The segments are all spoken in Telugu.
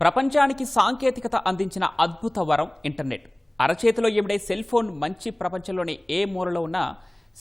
ప్రపంచానికి సాంకేతికత అందించిన అద్భుత వరం ఇంటర్నెట్. అరచేతిలో ఇమిడే సెల్ ఫోన్ మంచి ప్రపంచంలోని ఏ మూలలో ఉన్నా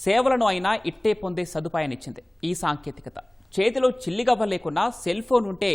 సేవలను అయినా ఇట్టే పొందే సదుపాయాన్నిచ్చింది ఈ సాంకేతికత. చేతిలో చిల్లిగవ్వ లేకున్నా సెల్ ఫోన్ ఉంటే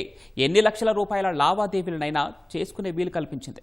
ఎన్ని లక్షల రూపాయల లావాదేవీలనైనా చేసుకునే వీలు కల్పించింది.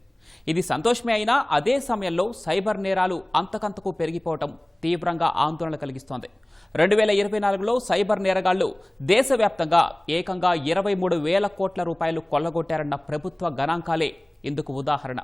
ఇది సంతోషమే అయినా అదే సమయంలో సైబర్ నేరాలు అంతకంతకు పెరిగిపోవటం తీవ్రంగా ఆందోళన కలిగిస్తోంది. రెండు వేల ఇరవై నాలుగులో సైబర్ నేరగాళ్ళు దేశవ్యాప్తంగా ఏకంగా ఇరవై మూడు వేల కోట్ల రూపాయలు కొల్లగొట్టారన్న ప్రభుత్వ గణాంకాలే ఇందుకు ఉదాహరణ.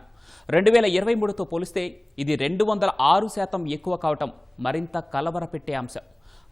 రెండు వేల ఇరవై మూడుతో పోలిస్తే ఇది రెండు వందల ఆరు శాతం ఎక్కువ కావటం మరింత కలవరపెట్టే అంశం.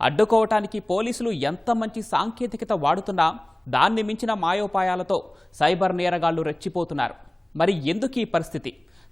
అడ్డుకోవటానికి పోలీసులు ఎంత మంచి సాంకేతికత వాడుతున్నా దాన్ని మించిన మాయోపాయాలతో సైబర్ నేరగాళ్ళు రెచ్చిపోతున్నారు. మరి ఎందుకు ఈ పరిస్థితి?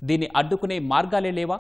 దీన్ని అడ్డుకునే మార్గాలే లేవా?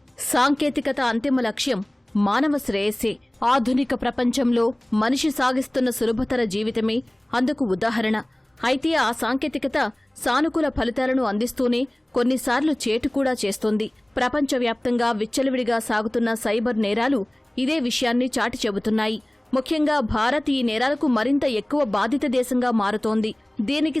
సాంకేతికత అంతిమ లక్ష్యం. మానవ శ్రేయస్సే. ఆధునిక ప్రపంచంలో మనిషి సాగిస్తున్న సులభతర జీవితమే అందుకు ఉదాహరణ. అయితే ఆ సాంకేతికత సానుకూల ఫలితాలను అందిస్తూనే కొన్నిసార్లు చేటు కూడా చేస్తోంది. ప్రపంచవ్యాప్తంగా విచ్చలవిడిగా సాగుతున్న సైబర్ నేరాలు ఇదే విషయాన్ని చాటి చెబుతున్నాయి. ముఖ్యంగా భారత్ ఈ నేరాలకు మరింత ఎక్కువ బాధిత దేశంగా మారుతోంది. దీనికి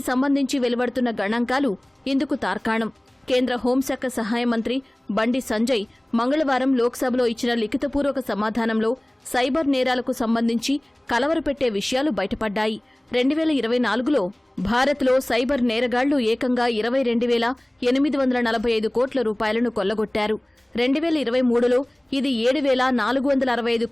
సంబంధించి వెలువడుతున్న గణాంకాలు ఇందుకు తార్కాణం. కేంద్ర హోంశాఖ సహాయ మంత్రి బండి సంజయ్ మంగళవారం లోక్సభలో ఇచ్చిన లిఖితపూర్వక సమాధానంలో సైబర్ నేరాలకు సంబంధించి కలవరపెట్టే విషయాలు బయటపడ్డాయి. రెండు వేల ఇరవై నాలుగులో భారత్లో సైబర్ నేరగాళ్ళు ఏకంగా ఇరవై రెండు వేల ఎనిమిది వందల నలభై ఐదు కోట్ల రూపాయలను కొల్లగొట్టారు. రెండు వేల ఇరవై మూడులో ఇది ఏడు వేల నాలుగు వందల అరవై ఐదు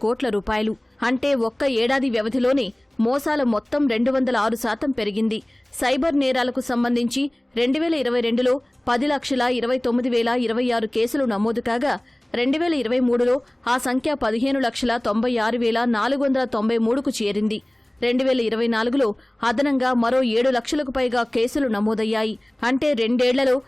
కోట్ల రూపాయలు. అంటే ఒక్క ఏడాది వ్యవధిలోనే మోసాల మొత్తం రెండు వందల ఆరు శాతం పెరిగింది. సైబర్ నేరాలకు సంబంధించి రెండు వేల ఇరవై రెండులో పది లక్షల ఇరవై తొమ్మిది వేల ఇరవై ఆరు కేసులు నమోదు కాగా రెండు వేల ఇరవై మూడులో ఆ సంఖ్య పదిహేను లక్షల తొంభై ఆరు వేల నాలుగు వందల తొంభై మూడుకు చేరింది. రెండు వేల ఇరవై నాలుగులో అదనంగా మరో ఏడు లక్షలకు పైగా కేసులు నమోదయ్యాయి. అంటే రెండేళ్ళలో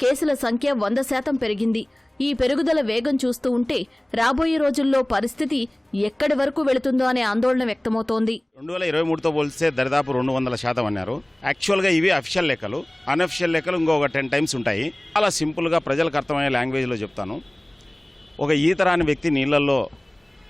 కేసుల సంఖ్య వంద శాతం పెరిగింది. ఈ పెరుగుదల వేగం చూస్తూ ఉంటే రాబోయే రోజుల్లో పరిస్థితి ఎక్కడి వరకు వెళుతుందో అనే ఆందోళన వ్యక్తమవుతోంది. రెండు వేల ఇరవై మూడుతో పోలిస్తే దరిదాపు రెండు వందల శాతం అన్నారు. యాక్చువల్గా ఇవి అఫిషియల్ లెక్కలు. అన్అఫిషియల్ లెక్కలు ఇంకొక టెన్ టైమ్స్ ఉంటాయి. చాలా సింపుల్గా ప్రజలకు అర్థమయ్యే లాంగ్వేజ్లో చెప్తాను. ఒక ఈతరాని వ్యక్తి నీళ్ళల్లో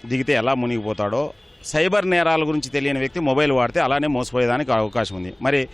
దిగితే ఎలా మునిగిపోతాడో సైబర్ నేరాల గురించి తెలియని వ్యక్తి మొబైల్ వాడితే అలానే మోసపోయేదానికి అవకాశం ఉంది. మరి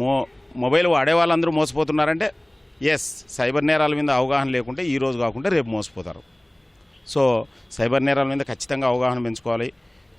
మో మొబైల్ వాడే వాళ్ళందరూ మోసపోతున్నారంటే ఎస్ సైబర్ నేరాల మీద అవగాహన లేకుంటే ఈ రోజు కాకుండా రేపు మోసపోతారు. సో సైబర్ నేరాల మీద ఖచ్చితంగా అవగాహన పెంచుకోవాలి.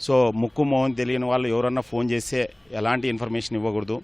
సో ముక్కు మోహన్ తెలియని వాళ్ళు ఎవరన్నా ఫోన్ చేస్తే ఎలాంటి ఇన్ఫర్మేషన్ ఇవ్వకూడదు.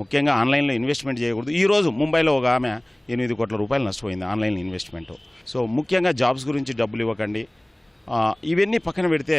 ముఖ్యంగా ఆన్లైన్లో ఇన్వెస్ట్మెంట్ చేయకూడదు. ఈరోజు ముంబైలో ఒక ఆమె ఎనిమిది కోట్ల రూపాయలు నష్టపోయింది ఆన్లైన్ ఇన్వెస్ట్మెంట్. సో ముఖ్యంగా జాబ్స్ గురించి డబ్బులు ఇవ్వకండి. ఇవన్నీ పక్కన పెడితే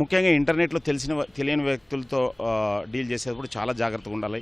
ముఖ్యంగా ఇంటర్నెట్లో తెలిసిన తెలియని వ్యక్తులతో డీల్ చేసేటప్పుడు చాలా జాగ్రత్తగా ఉండాలి.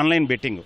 Online betting.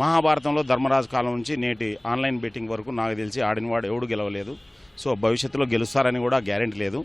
మహాభారతంలో ధర్మరాజు కాలం నుంచి నేటి ఆన్లైన్ బెట్టింగ్ వరకు నాకు తెలిసి ఆడినవాడు ఎవడు గెలవలేదు. సో భవిష్యత్తులో గెలుస్తారని కూడా గ్యారెంటీ లేదు.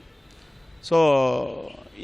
సో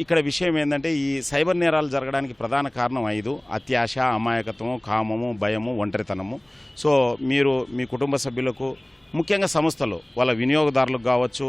ఇక్కడ విషయం ఏంటంటే ఈ సైబర్ నేరాలు జరగడానికి ప్రధాన కారణం ఐదు. అత్యాశ అమాయకత్వము కామము భయము ఒంటరితనము. సో మీరు మీ కుటుంబ సభ్యులకు ముఖ్యంగా సంస్థలు వాళ్ళ వినియోగదారులకు కావచ్చు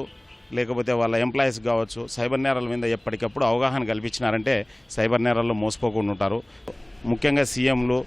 లేకపోతే వాళ్ళ ఎంప్లాయీస్ కావచ్చు సైబర్ నేరాల మీద ఎప్పటికప్పుడు అవగాహన కల్పించినారంటే సైబర్ నేరాల్లో మోసపోకుండా ఉంటారు. ముఖ్యంగా సీఎంలు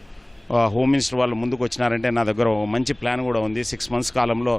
హోమ్ మినిస్టర్ వాళ్ళు ముందుకు వచ్చినారంటే నా దగ్గర మంచి ప్లాన్ కూడా ఉంది. సిక్స్ మంత్స్ కాలంలో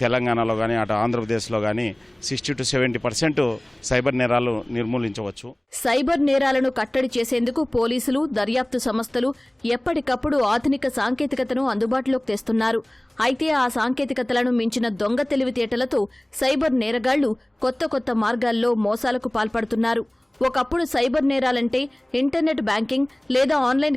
తెలంగాణలో కానీ అటు ఆంధ్రప్రదేశ్లో కానీ sixty to seventy percent cyber నేరాలు నిర్మూలించవచ్చు. సైబర్ నేరాలను కట్టడి చేసేందుకు పోలీసులు దర్యాప్తు సంస్థలు ఎప్పటికప్పుడు ఆధునిక సాంకేతికతను అందుబాటులోకి తెస్తున్నారు. అయితే ఆ సాంకేతికతలను మించిన దొంగ తెలివితేటలతో సైబర్ నేరగాళ్ళు కొత్త కొత్త మార్గాల్లో మోసాలకు పాల్పడుతున్నారు. ఒకప్పుడు సైబర్ నేరాలంటే ఇంటర్నెట్ బ్యాంకింగ్ లేదా ఆన్లైన్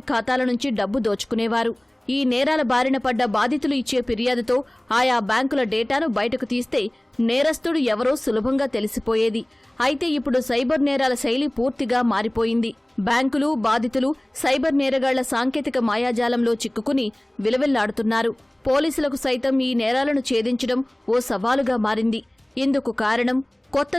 ఖాతాల నుంచి డబ్బు దోచుకునేవారు. ఈ నేరాల బారిన పడ్డ బాధితులు ఇచ్చే ఫిర్యాదుతో ఆయా బ్యాంకుల డేటాను బయటకు తీస్తే నేరస్తుడు ఎవరో సులభంగా తెలిసిపోయేది. అయితే ఇప్పుడు సైబర్ నేరాల శైలి పూర్తిగా మారిపోయింది. బ్యాంకులు బాధితులు సైబర్ నేరగాళ్ళ సాంకేతిక మాయాజాలంలో చిక్కుకుని విలవిల్లాడుతున్నారు. పోలీసులకు సైతం ఈ నేరాలను ఛేదించడం ఓ సవాలుగా మారింది. ఇందుకు కారణం కొత్త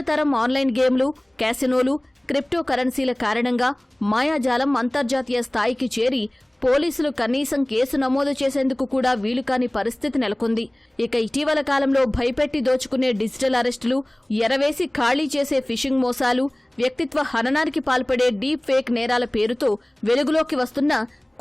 తరం ఆన్లైన్ గేమ్లు క్యాసినోలు క్రిప్టో కరెన్సీల కారణంగా మాయాజాలం అంతర్జాతీయ స్థాయికి చేరి పోలీసులు కనీసం కేసు నమోదు చేసేందుకు కూడా వీలుకాని పరిస్థితి నెలకొంది. ఇక ఇటీవల కాలంలో భయపెట్టి దోచుకునే డిజిటల్ అరెస్టులు ఎరవేసి ఖాళీ చేసే ఫిషింగ్ మోసాలు వ్యక్తిత్వ హననానికి పాల్పడే డీప్ ఫేక్ నేరాల పేరుతో వెలుగులోకి వస్తున్న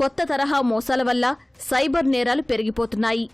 కొత్త తరహా మోసాల వల్ల సైబర్ నేరాలు పెరిగిపోతున్నాయి.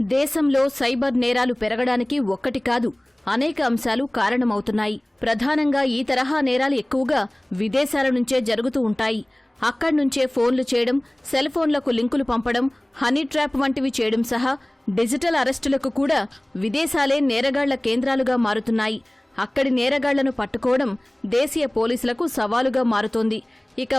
దేశంలో సైబర్ నేరాలు పెరగడానికి ఒక్కటి కాదు అనేక అంశాలు కారణమవుతున్నాయి. ప్రధానంగా ఈ తరహా నేరాలు ఎక్కువగా విదేశాల నుంచే జరుగుతూ ఉంటాయి. అక్కడి నుంచే ఫోన్లు చేయడం సెల్ ఫోన్లకు లింకులు పంపడం హనీ ట్రాప్ వంటివి చేయడం సహా డిజిటల్ అరెస్టులకు కూడా విదేశాలే నేరగాళ్ళ కేంద్రాలుగా మారుతున్నాయి. అక్కడి నేరగాళ్ళను పట్టుకోవడం దేశీయ పోలీసులకు సవాలుగా మారుతోంది. ఇక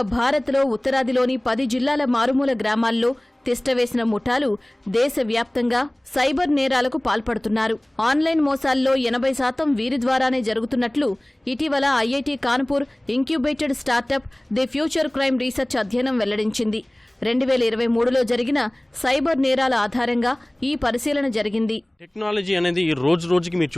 భారత్లో ఉత్తరాదిలోని పది జిల్లాల మారుమూల గ్రామాల్లో తిష్టవేసిన ముఠాలు దేశవ్యాప్తంగా సైబర్ నేరాలకు పాల్పడుతున్నారు. ఆన్లైన్ మోసాల్లో ఎనభై శాతం వీరి ద్వారానే జరుగుతున్నట్లు ఇటీవల IIT Kanpur incubated startup the future crime research అధ్యయనం వెల్లడించింది. రెండు వేల ఇరవై మూడులో జరిగిన సైబర్ నేరాల ఆధారంగా ఈ పరిశీలన జరిగింది. టెక్నాలజీ అనేది రోజు రోజుకి మీరు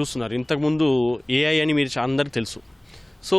చూస్తున్నారు. ఇంతకుముందు ఏఐ అని మీరు అందరికి తెలుసు. సో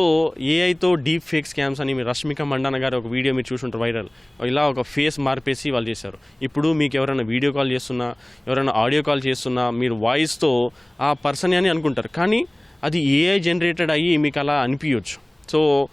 ఏఐతో డీప్ ఫేక్ స్కామ్స్ అని మీరు రష్మిక మండన గారు ఒక వీడియో మీరు చూసుంటారు వైరల్ ఇలా ఒక ఫేస్ మార్పేసి వాళ్ళు చేశారు. ఇప్పుడు మీకు ఎవరైనా వీడియో కాల్ చేస్తున్నా ఎవరైనా ఆడియో కాల్ చేస్తున్నా మీరు వాయిస్తో ఆ పర్సన్ అని అనుకుంటారు. కానీ అది ఏఐ జనరేటెడ్ అయ్యి మీకు అలా అనిపించవచ్చు సో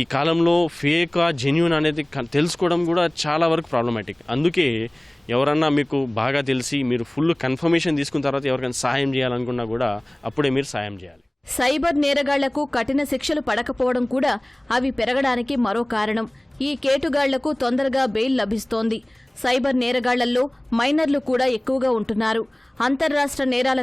ఈ కాలంలో ఫేక్ జెన్యున్ అనేది తెలుసుకోవడం కూడా చాలా వరకు ప్రాబ్లమాటిక్ అందుకే ఎవరన్నా మీకు బాగా తెలిసి మీరు ఫుల్ కన్ఫర్మేషన్ తీసుకున్న తర్వాత ఎవరికైనా సహాయం చేయాలనుకున్నా కూడా అప్పుడే మీరు సహాయం చేయాలి. సైబర్ నేరగాళ్ళకు కఠిన శిక్షలు పడకపోవడం కూడా అవి పెరగడానికి మరో కారణం. ఈ కేటుగాళ్ళకు తొందరగా బెయిల్ లభిస్తోంది. సైబర్ నేరగాళ్ళల్లో మైనర్లు కూడా ఎక్కువగా ఉంటున్నారు. అంతర్రాష్ట్ర నేరాల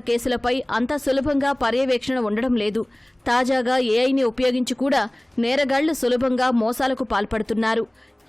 కేసులపై అంత సులభంగా పర్యవేక్షణ ఉండడం లేదు. తాజాగా ఏఐని ఉపయోగించి కూడా నేరగాళ్ళు సులభంగా మోసాలకు పాల్పడుతున్నారు.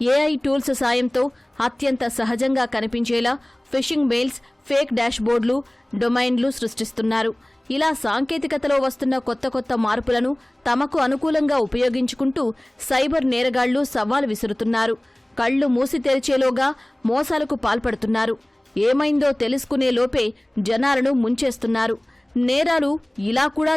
ఏఐ టూల్స్ సాయంతో అత్యంత సహజంగా కనిపించేలా ఫిషింగ్ మెయిల్స్ ఫేక్ డాష్బోర్డులు డొమైన్లు సృష్టిస్తున్నారు. ఇలా సాంకేతికతలో వస్తున్న కొత్త కొత్త మార్పులను తమకు అనుకూలంగా ఉపయోగించుకుంటూ సైబర్ నేరగాళ్ళు సవాల్ విసురుతున్నారు. కళ్ళు మూసి తెరిచేలోగా మోసాలకు పాల్పడుతున్నారు. ఏమైందో తెలుసుకునే లోపే జనాలను ముంచేస్తున్నారు. నేరాలు ఇలా కూడా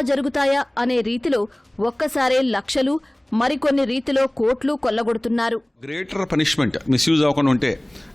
జరుగుతాయా అనే రీతిలో ఒక్కసారే లక్షలు మరికొన్ని రీతిలో కోట్లు కొల్లగొడుతున్నారు. గ్రేటర్ పనిష్మెంట్ మిస్యూజ్ అవ్వకుండా ఉంటే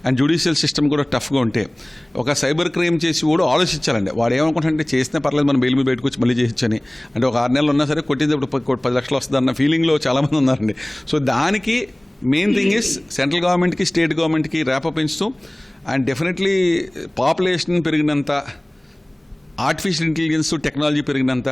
అండ్ జ్యుడిషియల్ సిస్టమ్ కూడా టఫ్గా ఉంటే ఒక సైబర్ క్రైమ్ చేసి కూడా ఆలోచించాలండి. వాడు ఏమనుకుంటాడంటే చేసినా పర్లేదు మనం బెయిల్ మీద పెట్టుకొచ్చి మళ్ళీ చేయొచ్చని అంటే ఒక ఆరు నెలలు ఉన్నా సరే కొట్టినప్పుడు ఇప్పుడు పది లక్షలు వస్తుందన్న ఫీలింగ్లో చాలామంది ఉన్నారండి. సో దానికి మెయిన్ థింగ్ ఇస్ సెంట్రల్ గవర్నమెంట్కి స్టేట్ గవర్నమెంట్కి ర్యాప్ పెంచుతూ అండ్ డెఫినెట్లీ పాపులేషన్ పెరిగినంత ఆర్టిఫిషియల్ ఇంటెలిజెన్స్ టెక్నాలజీ పెరిగినంత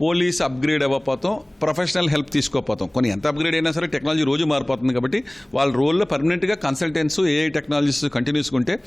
పోలీస్ అప్గ్రేడ్ అవ్వకపోతాం ప్రొఫెషనల్ హెల్ప్ తీసుకోకపోతాం కొన్ని ఎంత అప్గ్రేడ్ అయినా సరే టెక్నాలజీ రోజు మారిపోతుంది కాబట్టి వాళ్ళ రోల్లో పర్మనెంట్గా కన్సల్టెంట్స్ ఏఐ టెక్నాలజీస్ కంటిన్యూస్ ఉంటే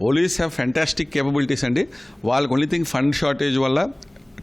పోలీస్ హ్యావ్ ఫెంటాస్టిక్ కేపబిలిటీస్ అండి. వాళ్ళకి ఓన్లీ థింగ్ ఫండ్ షార్టేజ్ వల్ల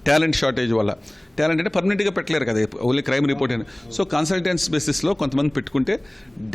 టాలెంట్ షార్టేజ్ వల్ల. టాలెంట్ అంటే పర్మనెంట్గా పెట్టలేరు కదా ఓన్లీ క్రైమ్ రిపోర్ట్ అని. సో కన్సల్టెన్స్ బేసిస్లో కొంతమంది పెట్టుకుంటే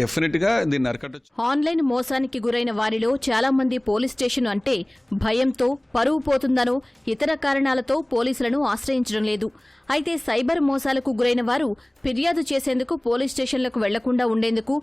డెఫినెట్గా దీన్ని అరకట్టచ్చు ఆన్లైన్ మోసానికి గురైన వారిలో చాలా మంది పోలీస్ స్టేషన్ అంటే భయంతో పరువు పోతుందనో ఇతర కారణాలతో పోలీసులను ఆశ్రయించడం లేదు. అయితే సైబర్ మోసాలకు గురైన వారు ఫిర్యాదు చేసేందుకు పోలీస్ స్టేషన్లకు వెళ్ళకుండా ఉండేందుకు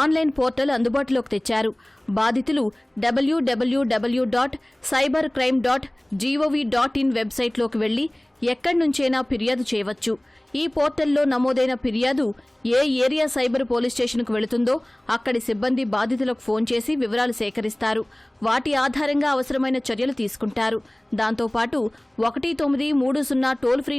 ఆన్లైన్ పోర్టల్ అందుబాటులోకి తెచ్చారు. బాధితులు W W W dot cyber crime dot G O V dot in వెబ్సైట్లోకి వెళ్ళి ఎక్కడి నుంచైనా ఫిర్యాదు చేయవచ్చు. ఈ పోర్టల్లో నమోదైన ఫిర్యాదు ఏ ఏరియా సైబర్ పోలీస్ స్టేషన్కు వెళుతుందో అక్కడి సిబ్బంది బాధితులకు ఫోన్ చేసి వివరాలు సేకరిస్తారు. వాటి ఆధారంగా అవసరమైన చర్యలు తీసుకుంటారు. దాంతోపాటు ఒకటి తొమ్మిది మూడు సున్నా టోల్ ఫ్రీ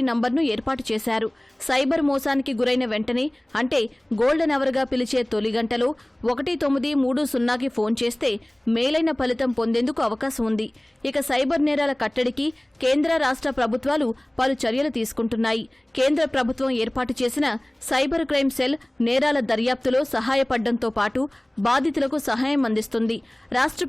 నంబర్ను ఏర్పాటు చేశారు. సైబర్ మోసానికి గురైన వెంటనే అంటే గోల్డెన్ అవర్గా పిలిచే తొలి గంటలో ఒకటి తొమ్మిది మూడు సున్నాకి ఫోన్ చేస్తే మేలైన ఫలితం పొందేందుకు అవకాశం ఉంది. ఇక సైబర్ నేరాల కట్టడికి కేంద్ర రాష్ట్ర ప్రభుత్వాలు పలు చర్యలు తీసుకుంటున్నాయి. కేంద్ర ప్రభుత్వం ఏర్పాటు చేసిన సైబర్ క్రైమ్ సెల్ నేరాల దర్యాప్తులో సహాయపడడంతో పాటు బాధితులకు సహాయం అందిస్తుంది. రాష్ట్ర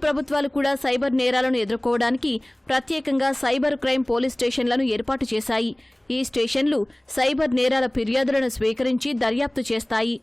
ప్రభుత్వాలు కూడా సైబర్ నేరాలను ఎదుర్కోవడానికి ప్రత్యేకంగా సైబర్ క్రైమ్ పోలీస్ స్టేషన్లను ఏర్పాటు చేశాయి. ఈ స్టేషన్లు సైబర్ నేరాల ఫిర్యాదులను స్వీకరించి దర్యాప్తు చేస్తాయి.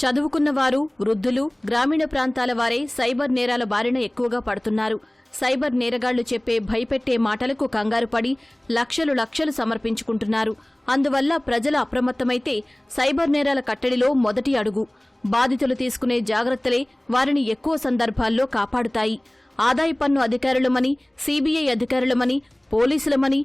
చదువుకున్నవారు వృద్ధులు గ్రామీణ ప్రాంతాల వారే సైబర్ నేరాల బారిన ఎక్కువగా పడుతున్నారు. సైబర్ నేరగాళ్ళు చెప్పే భయపెట్టే మాటలకు కంగారు పడి లక్షలు లక్షలు సమర్పించుకుంటున్నారు. అందువల్ల ప్రజల అప్రమత్తమైతే సైబర్ నేరాల కట్టడిలో మొదటి అడుగు. బాధితులు తీసుకునే జాగ్రత్తలే వారిని ఎక్కువ సందర్భాల్లో కాపాడుతాయి. ఆదాయ పన్ను అధికారులమని సీబీఐ అధికారులమని పోలీసులమని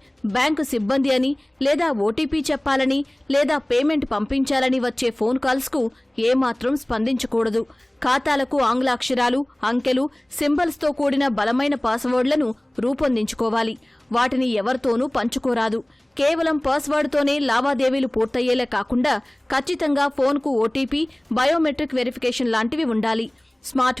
బ్యాంకు సిబ్బంది అని లేదా ఓటీపీ చెప్పాలని లేదా పేమెంట్ పంపించాలని వచ్చే ఫోన్ కాల్స్కు ఏమాత్రం స్పందించకూడదు. ఖాతాలకు ఆంగ్లాక్షరాలు అంకెలు సింబల్స్తో కూడిన బలమైన పాస్వర్డ్లను రూపొందించుకోవాలి. వాటిని ఎవరితోనూ పంచుకోరాదు. కేవలం పాస్వర్డ్తోనే లావాదేవీలు పూర్తయ్యేలా కాకుండా ఖచ్చితంగా ఫోన్కు ఓటీపీ బయోమెట్రిక్ వెరిఫికేషన్ లాంటివి ఉండాలి. స్మార్ట్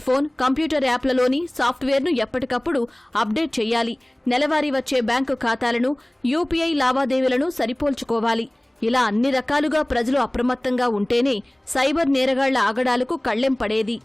ఫోన్ కంప్యూటర్ యాప్లలోని సాఫ్ట్వేర్ను ఎప్పటికప్పుడు అప్డేట్ చేయాలి. నెలవారీ వచ్చే బ్యాంకు ఖాతాలను యూపీఐ లావాదేవీలను సరిపోల్చుకోవాలి. ఇలా అన్ని రకాలుగా ప్రజలు అప్రమత్తంగా ఉంటేనే సైబర్ నేరగాళ్ళ ఆగడాలకు కళ్ళెం పడేది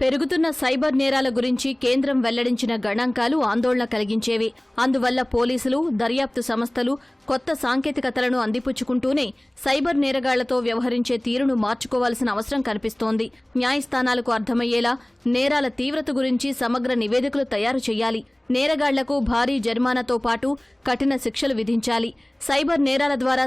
పెరుగుతున్న సైబర్ నేరాల గురించి కేంద్రం వెల్లడించిన గణాంకాలు ఆందోళన కలిగించేవి. అందువల్ల పోలీసులు దర్యాప్తు సంస్థలు కొత్త సాంకేతికతలను అందిపుచ్చుకుంటూనే సైబర్ నేరగాళ్ళతో వ్యవహరించే తీరును మార్చుకోవాల్సిన అవసరం కనిపిస్తోంది. న్యాయస్థానాలకు అర్థమయ్యేలా నేరాల తీవ్రత గురించి సమగ్ర నివేదికలు తయారు చేయాలి. నేరగాళ్ళకు భారీ జరిమానాతో పాటు కఠిన శిక్షలు విధించాలి. సైబర్ నేరాల ద్వారా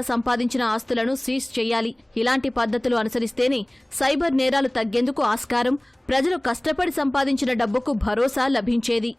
సంపాదించిన ఆస్తులను సీజ్ చేయాలి. ఇలాంటి పద్ధతులు అనుసరిస్తేనే సైబర్ నేరాలు తగ్గేందుకు ఆస్కారం. ప్రజలు కష్టపడి సంపాదించిన డబ్బుకు భరోసా లభించేది.